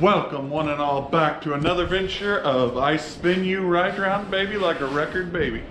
Welcome, one and all, back to another venture of I Spin You Right Round Baby like a record baby.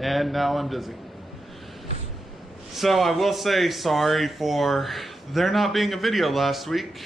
And now I'm dizzy. So I will say sorry for there not being a video last week.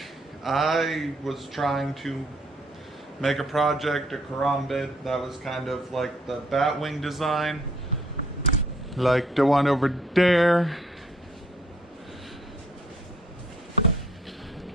I was trying to make a project, a karambit that was kind of like the Batwing design. Like the one over there.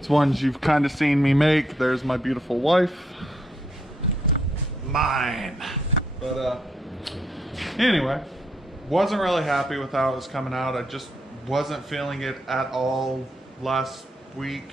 Ones you've kind of seen me make. There's my beautiful wife. Mine. But uh, anyway, wasn't really happy with how it was coming out. I just wasn't feeling it at all last week.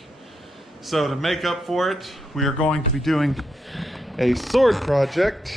So to make up for it, we are going to be doing a sword project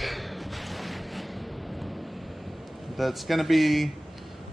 that's going to be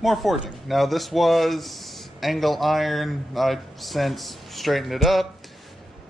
more forging. Now this was angle iron. I've since straightened it up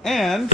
and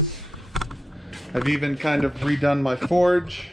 I've even kind of redone my forge.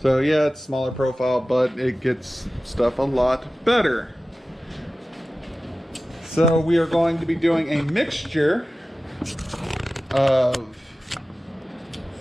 So yeah, it's smaller profile, but it gets stuff a lot better. So we are going to be doing a mixture of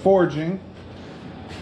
forging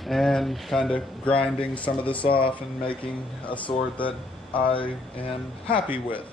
and kind of grinding some of this off and making a sword that I am happy with.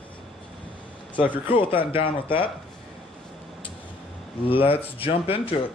So if you're cool with that and down with that, let's jump into it.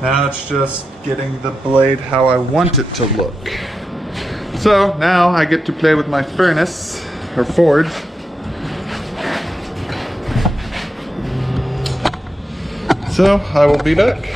Now it's just getting the blade how I want it to look. So now I get to play with my furnace, or forge. So I will be back.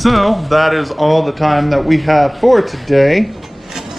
So that is all the time that we have for today.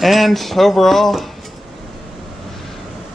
And overall,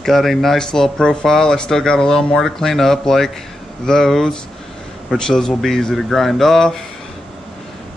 got a nice little profile. I still got a little more to clean up like those, which those will be easy to grind off.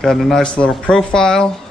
Got a nice little profile.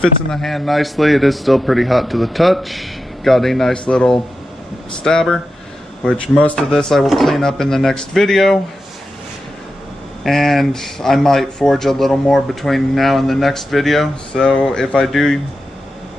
Fits in the hand nicely. It is still pretty hot to the touch. Got a nice little stabber, which most of this I will clean up in the next video and I might forge a little more between now and the next video. So if I do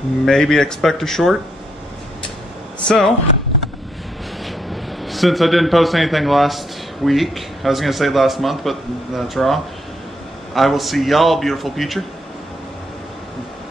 maybe expect a short. So since I didn't post anything last week I was gonna say last month but that's wrong. I will see y'all beautiful future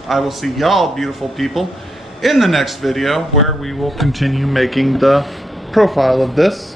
I will see y'all beautiful people in the next video where we will continue making the profile of this.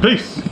Peace